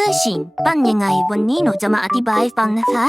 ซื่อฉินปั้นยังไงวันนี้หนูจะมาอธิบายให้ฟังนะคะ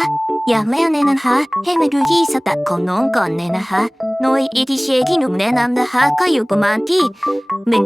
อย่างแรกเลยนะคะ ให้มาดูที่สแตทของน้องก่อนเลยนะคะโดย ATK ที่หนูแนะนำนะคะ ก็อยู่ประมาณที่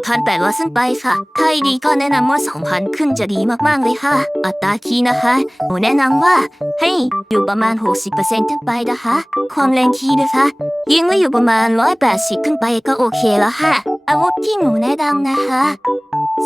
1,800ขึ้นไปค่ะถ้าดีก็แนะนำว่า2,000 ขึ้นจะดีมากๆเลยค่ะ อัตราคีย์นะคะ หนูแนะนำว่าให้อยู่ประมาณ 60%ขึ้นไปนะคะ ความแรงคีย์นะคะ ยิงไว้อยู่ประมาณ 180 ขึ้นไปก็โอเคแล้วค่ะ อาวุธที่หนูแนะนำนะคะ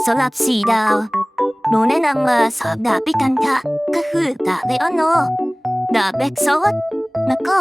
สำหรับสีดาว หนูแนะนำมาสามดาบด้วยกันค่ะ ก็คือดาบเลออนโน ดาบแบ็กซอดแล้วก็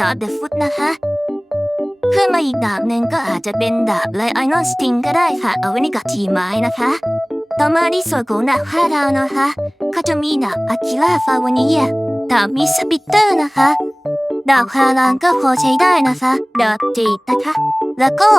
ดาบเดฟุตนะคะ เพื่อมาอีกดาบหนึ่งก็อาจจะเป็นดาบไลออนสติงก็ได้ค่ะ เอาไว้ในกับทีไม้นะคะ ต่อมาที่ส่วนของดาบห้าดาวนะคะ ก็จะมีดาบอากิล่าฟาวานียดาบมิสปิเตอร์นะคะ ดาบคาลานก็พอใช้ได้นะคะ ดาบจีดนะคะ แล้วก็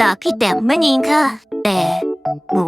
ดาบพี่แต้มไม่นิงค่ะ แต่ หนู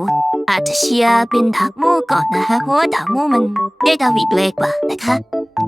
อาจจะเชียร์เป็นดาบโม่ก่อนนะคะ เพราะว่าดาบโม่มันได้ดาวิดเล็กว่านะคะ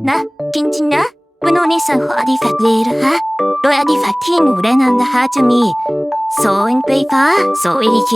นะจริงๆนะวันนี้ในส่วนของอาร์ติแฟกต์เลยนะคะ โดยอาร์ติแฟกต์ที่หนูได้นำนะคะ จะมีโซเอ็นไฟฟ้าโซเอดีเค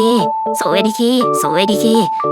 โซเอดีเคโซเอดีเค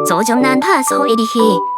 โซจำนานผ้าโซเอดีเค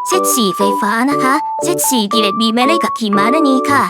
เซตสีไฟฟ้านะคะเซตสีดีเลตบีแม่ได้กับขี่ม้านั่นนี้ค่ะ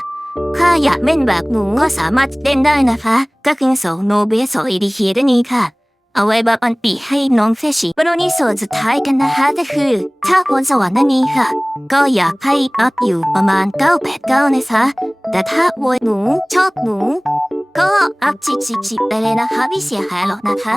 ถ้าอยากเล่นแบบหนูก็สามารถเล่นได้นะคะ ก็คือโซโนเบสโซเอดีเคด้านนี้ค่ะ เอาไว้แบบอันปีให้น้องเฟชชี่วันนี้ส่วนสุดท้ายกันนะคะก็คือ ถ้าพรสวรรค์นั่นนี้ค่ะ ก็อยากให้อัพอยู่ประมาณ 989 นะคะ แต่ถ้าโวยหนูชอบหนู ก็อัพจิบจิบจิบไปเลยนะคะ ไม่เสียหายหรอกนะคะ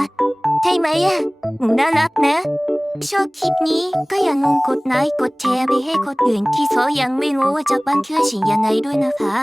ใช่ไหมอะหนูน่ารักนะชอบคลิปนี้ก็อย่าลืมกดไลค์กดแชร์ไปให้คนอื่นที่เขายังไม่รู้ว่าจะปั้นเครื่องเสียงยังไงด้วยนะคะ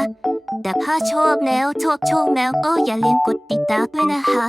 แต่ถ้าชอบแล้วชอบชมแล้วก็อย่าลืมกดติดตามด้วยนะคะ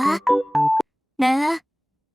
นะ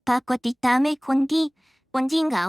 ฝากกดติดตามให้คนที่คนที่เหงา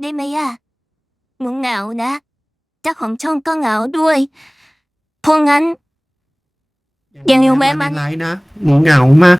ได้ไหมอะหนูเหงานะ เจ้าของช่องก็เหงาด้วยเพราะงั้น ยังอยู่ไหมมัน ไลฟ์นะหนูเหงามาก